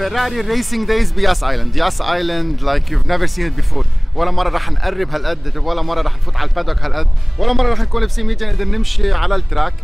فيراري racing days بياس ايلاند ياس ايلاند like you've never seen it before ولا مرة رح نقرب هالقد ولا مرة رح نفوت على ال paddock هالقد ولا مرة رح نكون لابسين ميديا نقدر نمشي على ال track.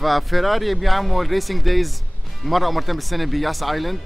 ففيراري بيعمل racing days مرة أو مرتين بالسنة بياس ايلاند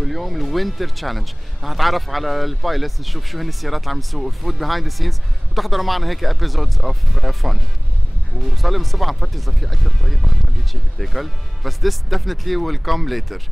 واليوم ال Winter Challenge رح نتعرف على ال pilotes نشوف شو هن السيارات اللي عم يسوقوا فوت behind the scenes وتحضروا معنا هيك episodes of fun وصار لي من الصبح عم فتش اذا في اكل طيب ما لقيت شيء بتاكل بس this definitely will come later.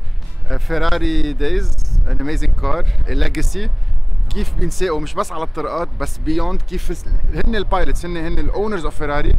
فيراري days an amazing car ال legacy كيف بينساقوا مش بس على الطرقات بس beyond كيف هن ال pilotes هن هن ال owners of فيراري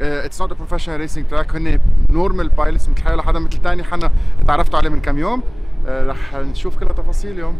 it's not a professional racing track هن normal pilotes مثل حالة حدا مثل تاني حنا تعرفتوا عليه من كم يوم. Uh, رح نشوف كل التفاصيل اليوم.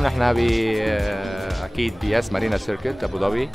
اليوم نحن ب أكيد بياس مارينا circuit أبو ظبي.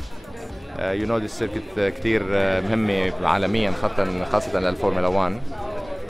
you know this circuit كثير مهمة عالميا خاصة خاصة للفورمولا 1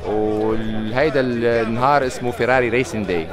وهيدا النهار اسمه فيراري racing day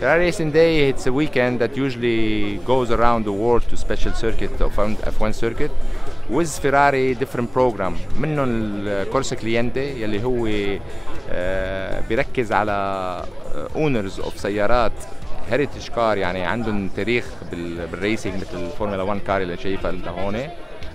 Ferrari Racing Day it's a weekend that usually goes around the world to special circuit of F1 circuit. With Ferrari different program. منهم ال Corse Clienti يلي هو بيركز على owners of سيارات heritage car يعني عندهم تاريخ بال racing مثل الفورمولا 1 car اللي شايفها انت هون.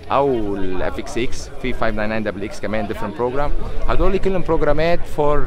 أو الاف إكس 6 في 599 دبل إكس كمان different program هدول كلهم بروجرامات for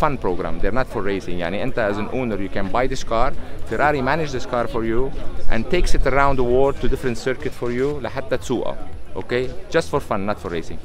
fun program they're not for racing. يعني أنت as an owner you can buy this car. Ferrari manage this car for you and takes it around the world to different circuit for you لحتى تسوقها okay just for fun not for racing.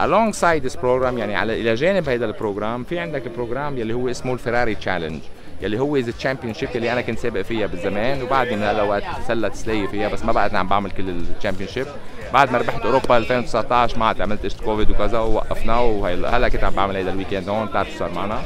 Alongside this program يعني على إلى جانب هذا ال program في عندك ال program يلي هو اسمه الفيراري challenge يلي هو is ال championship اللي أنا كنت سابق فيها بالزمان وبعدني من هالاوقات سله تسليه فيها بس ما بعدني عم بعمل كل ال championship بعد ما ربحت أوروبا 2019 ما عاد عملت إجت كوفيد وكذا ووقفناه وهلا كنت عم بعمل هيدا ال weekend هون شو صار معنا.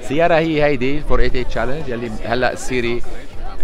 السياره هي هيدي 488 challenge يلي هلا ال série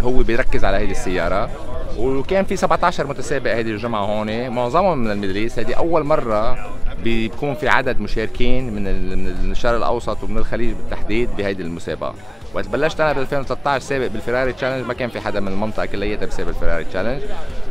هو بيركز على هيدي السيارة. وكان في 17 متسابق هيدي الجمعة هون. معظمهم من ال Middle East هيدي أول مرة بيكون في عدد مشاركين من من الشرق الأوسط ومن الخليج بالتحديد بهيدي المسابقة. وقت بلشت أنا ب 2013 سابق بالفيراري challenge. ما كان في حدا من المنطقة كلياتها بسابق الفيراري challenge.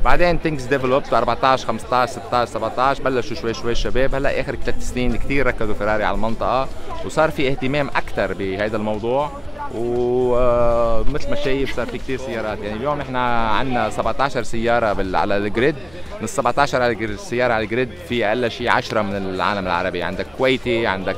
بعدين things developed 14 15 16 17 بلشوا شوي شوي الشباب. هلأ آخر ثلاث سنين كثير ركزوا فيراري على المنطقة. وصار في اهتمام أكثر بهذا الموضوع. ومثل ما شايف صار في كثير سيارات. يعني اليوم نحن عندنا 17 سيارة بال... على ال grid. من ال 17 على السياره على ال grid في أقل شيء 10 من العالم العربي. عندك كويتي عندك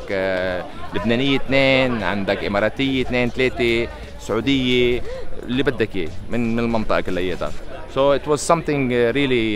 لبنانية اثنين عندك إماراتية اثنين ثلاثة سعودية اللي بدك إياه من من المنطقة كلياتها So it was something really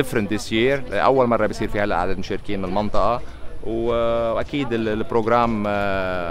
different this year. أول مرة بصير في هلا عدد مشاركين من المنطقة. وأكيد ال program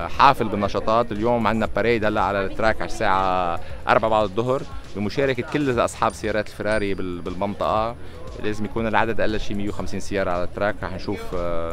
حافل بالنشاطات. اليوم عندنا parade هلا على ال track على الساعة 4 بعد الظهر بمشاركة كل أصحاب سيارات الفراري بالمنطقة. لازم يكون العدد أقل شيء 150 سيارة على ال track. رح نشوف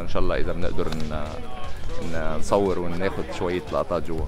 إن شاء الله إذا بنقدر نصور وناخذ شوية لقطات جوا.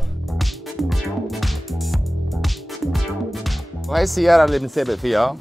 وهي السيارة اللي بنسابق فيها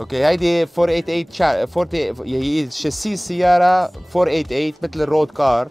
okay هيدي 488 شا... 40 هي شاسيه السياره 488 مثل ال road car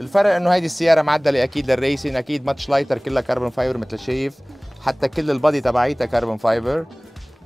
الفرق إنه هيدي السياره معدلة أكيد لل racing أكيد much lighter كلها carbon fiber مثل شايف. حتى كل ال body تبعيتها carbon fiber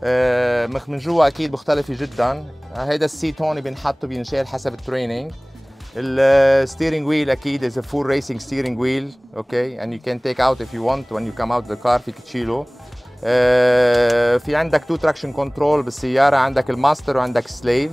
آه من جوا أكيد مختلفة جدا. هيدا ال seat هون بينحط وبينشال حسب التريننج ال steering wheel أكيد is full racing steering wheel okay and you can take out if you want. When you come out the car فيك تشيله. في عندك two traction control بالسيارة عندك الماستر وعندك slave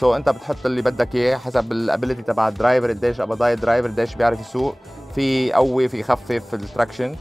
so so انت بتحط اللي بدك إياه حسب ال ability تبع ال driver قديش قبضاي ال driver قديش بيعرف يسوق. في قوي في يخفف ال traction uh,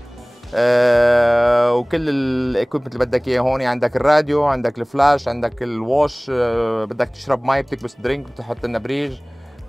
وكل ال equipment اللي بدك إياه هون عندك الراديو عندك الفلاش عندك ال wash uh, بدك تشرب مي بتكبس drink بتحط لنا breeze.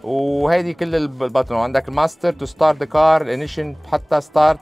وهيدي كل ال button وعندك ال master to start the car ال ignition بتحطها start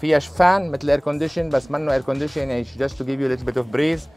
فيها fan مثل air condition بس منه air condition يعني just to give you little bit of breeze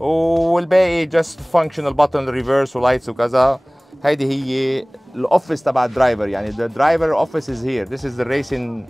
والباقي just functional بutton reverse و lights وكذا. هيدي هي ال office تبع ال driver يعني. The driver office is here. This is the racing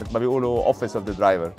مثل ما بيقولوا office of the driver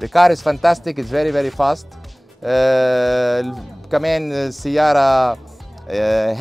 The car is fantastic, it's very very fast. Uh, كمان السيارة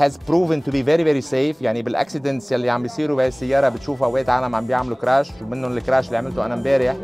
has proven to be very very safe. يعني بال accidents اللي عم بيصيروا بهي السيارة بتشوفوا اوقات عالم عم بيعملوا crash ومنهم ال crash اللي عملته أنا امبارح.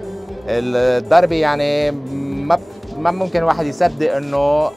الضربة يعني ما ما ممكن الواحد يصدق إنه uh,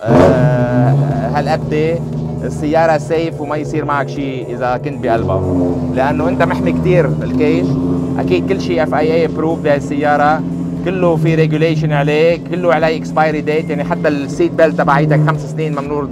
هالقد السيارة safe وما يصير معك شيء إذا كنت بقلبها. لأنه أنت محمي كثير ال cage أكيد كل شيء FIA approved بهي السيارة. كله في regulation عليه كله عليه expiry date يعني حتى ال seat belt تبعيتك خمس سنين ممنوع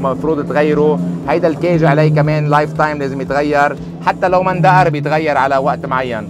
مفروض تغيره. هيدا ال cage عليه كمان lifetime لازم يتغير. حتى لو ما اندقر بيتغير على وقت معين.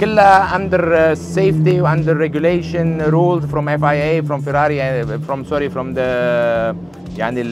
كلها under safety و under regulation rules from FIA from Ferrari from sorry from the يعني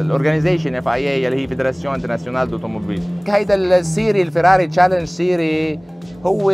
ال organization FIA اللي هي Fédération Internationale d'Automobile هيدا ال série ال Ferrari Challenge série هو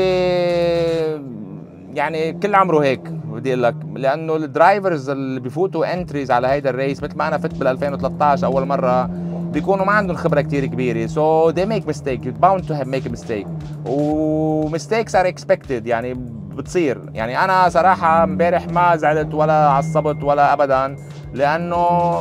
يعني كل عمره هيك بدي أقول لك. لأنه ال drivers اللي بفوتوا entries على هيدا ال race مثل ما أنا فت بال 2013 أول مرة بيكونوا ما عندهم خبرة كثير كبيرة. so so they make mistake. You're bound to have make a mistake. و mistakes are expected. يعني بتصير. يعني أنا صراحة امبارح ما زعلت ولا عصبت ولا ابدا لأنه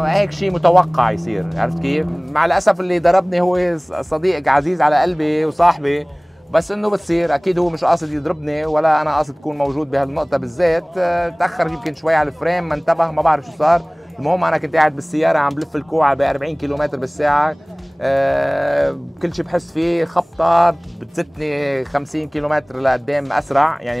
هيك شيء متوقع يصير. عرفت كيف؟ مع الأسف اللي ضربني هو صديق عزيز على قلبي وصاحبي. بس إنه بتصير أكيد هو مش قاصد يضربني ولا أنا قاصد اكون موجود بهالنقطة بالذات تأخر يمكن شوي على الفرام ما انتبه ما بعرف شو صار المهم أنا كنت قاعد بالسيارة عم بلف الكوع ب 40 كيلومتر بالساعة أه كل شيء بحس فيه خبطة بتزتني 50 كيلومتر لقدام أسرع يعني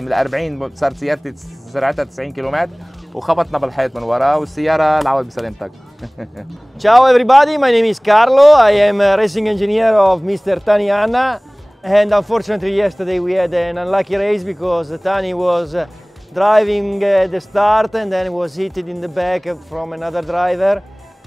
من ال 40 صارت سيارتي سرعتها 90 كيلومتر وخبطنا بالحيط من ورا والسيارة العوض بسلامتك Ciao everybody, my name is Carlo. I am a racing engineer of Mr. Tani Anna. And unfortunately yesterday we had an unlucky race because Tani was uh, driving at the start and then was hit in the back from another driver.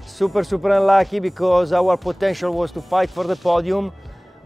Super, super unlucky because our potential was to fight for the podium.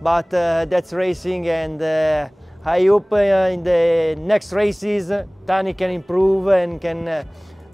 But uh, that's racing and uh, I hope uh, in the next races Tani can improve and can uh,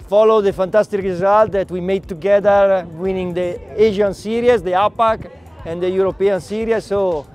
follow the fantastic result that we made together winning the Asian series, the APAC and the European series. So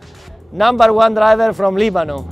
number one driver from Lebanon.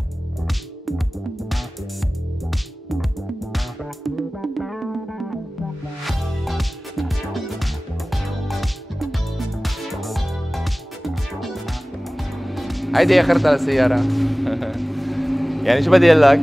هيدي اخرتها للسيارة يعني شو بدي أقول لك؟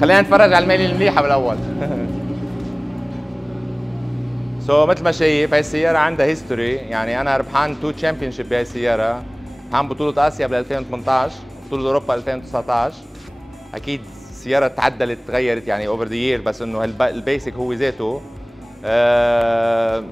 خلينا نتفرج على الميلة المليحة بالأول so so, مثل ما شايف هاي السيارة عندها history يعني أنا ربحان two championship بهاي السيارة ربحان بطولة آسيا بال 2018 بطولة أوروبا 2019 أكيد السيارة تعدلت تغيرت يعني over the year بس إنه ال basic هو ذاته. آه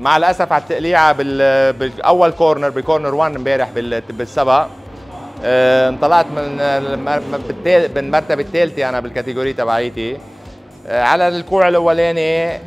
مع الأسف على التقليعة بال... بالأول corner ب corner 1 امبارح بال... بالسبق آه انطلعت من من المرتبة الثالثة أنا بال category تبعيتي. آه على الكوع الأولاني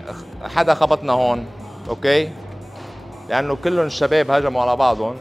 حدا خبطنا هون okay؟ لأنه كلهم الشباب هجموا على بعضهم.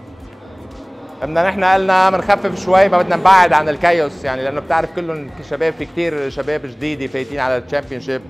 بدنا نحن قلنا بنخفف شوي ما بدنا نبعد عن ال chaos يعني لأنه بتعرف كلهم شباب في كثير شباب جديدة فايتين على ال championship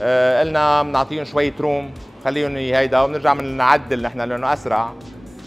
آه قلنا بنعطيهم شوية room خليهم هيدا وبنرجع بنعدل نحن لأنه أسرع.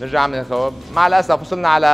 نرجع من مع الأسف وصلنا على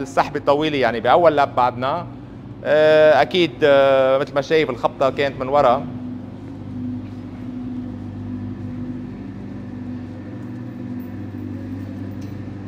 السحبه الطويلة يعني بأول لاب بعدنا. آه أكيد آه مثل ما شايف الخبطة كانت من ورا.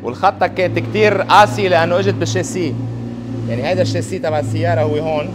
والخطة كانت كتير قاسي لأنه إجت بالشاسيه. يعني هذا الشاسيه تبع السيارة هو هون.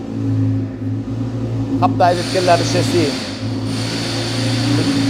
خبطة إجت كلها بالشاسيه.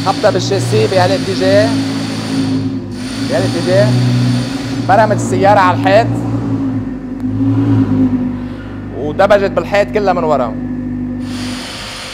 خبطة بالشاسيه بهالاتجاه بهالاتجاه برمت السيارة على الحيط. ودبجت بالحيط كلها من ورا.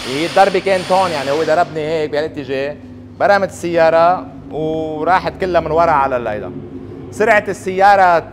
هي الضربة كانت هون يعني هو ضربني هيك بهالاتجاه برمت السيارة وراحت كلها من ورا على الليلة سرعة السيارة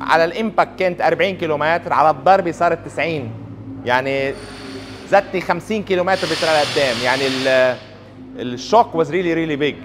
على الإمباكت كانت 40 كيلومتر على الضربة صارت 90 يعني زتني 50 كيلومتر بسرعة لقدام يعني ال shock was really really big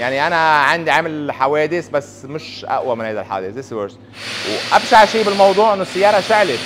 يعني أنا عندي عامل حوادث بس مش أقوى من هذا الحادث. this worst وأبشع شيء بالموضوع إنه السيارة شعلت.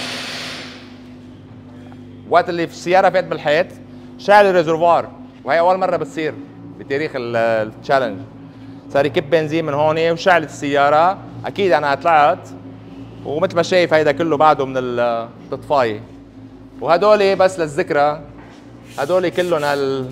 وقت اللي في السيارة فات بالحيط شعل ال réservoir. وهي أول مرة بتصير بتاريخ ال Challenge صار يكب بنزين من هون وشعلت السيارة. أكيد أنا طلعت ومثل ما شايف هيدا كله بعده من الطفايه وهدول بس للذكرى. هدول كلهم هال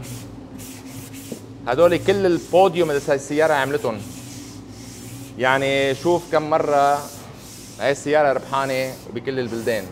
هدول كل البوديوم اللي السيارة عملتهم. يعني شوف كم مرة هاي السيارة ربحانة بكل البلدان.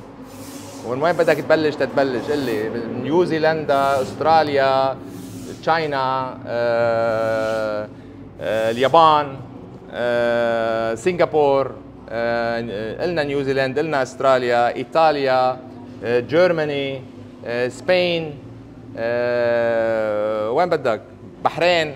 ومن وين بدك تبلش تتبلش؟ قل نيوزيلندا أستراليا تشاينا آه اليابان آه سنغافور آه قلنا نيوزيلندا قلنا أستراليا إيطاليا آه Germany آه Spain آه وين بدك؟ بحرين.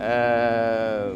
آه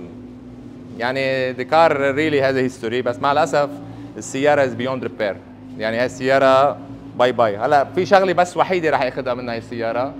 يعني the car really had history بس مع الأسف السيارة is beyond repair يعني هاي السيارة bye bye هلا في شغلة بس وحيدة رح ياخذها منها هاي السيارة.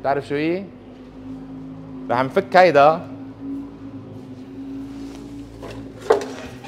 بتعرف شو هي؟ رح نفك هيدا.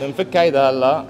بنفك هيدا هلا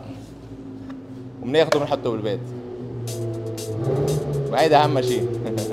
وبناخده بنحطه بالبيت. وهيدا أهم شيء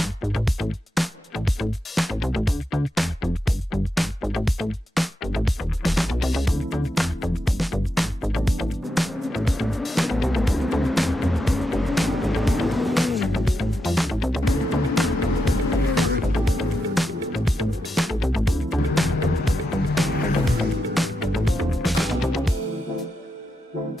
Thank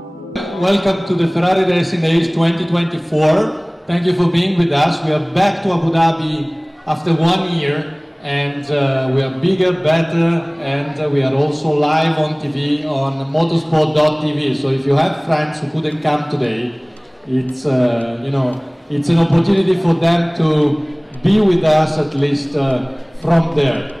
welcome to the Ferrari Racing Age 2024. Thank you for being with us. We are back to Abu Dhabi after one year and uh, we are bigger, better and uh, we are also live on TV on motorsport.tv. So if you have friends who couldn't come today, it's, uh, you know, it's an opportunity for them to be with us at least uh, from there.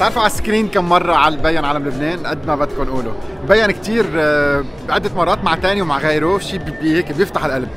بتعرفوا على ال screen كم مرة على مبين علم لبنان؟ قد ما بدكم قولوا. مبين كثير آه، عدة مرات مع تاني ومع غيره شيء هيك بيفتح القلب.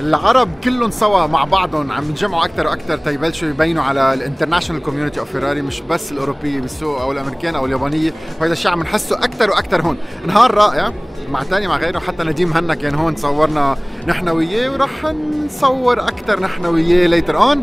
العرب كلهم سوا مع بعضهم عم ينجمعوا أكثر وأكثر تيبلشوا يبينوا على ال international community of Ferrari مش بس الأوروبية بالسوق أو الأمريكان أو اليابانية. وهذا الشيء عم نحسه أكثر وأكثر هون. نهار رائع مع تاني مع غيره حتى نديم هنا كان هون صورنا نحن وياه وراح نصور أكثر نحن وياه later on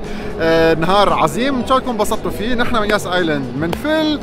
نهار عظيم. إن شاء الله انبسطتوا فيه. نحن من ياس آيلاند منفل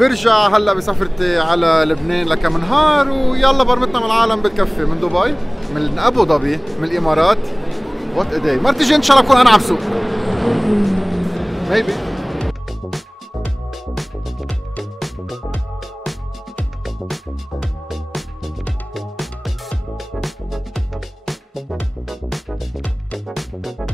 برجع هلا بسفرتي على لبنان لكم نهار ويلا برمتنا من العالم بتكفي من دبي من أبو ظبي من الإمارات. what a day مرتي إن شاء الله اكون أنا عم سوق. maybe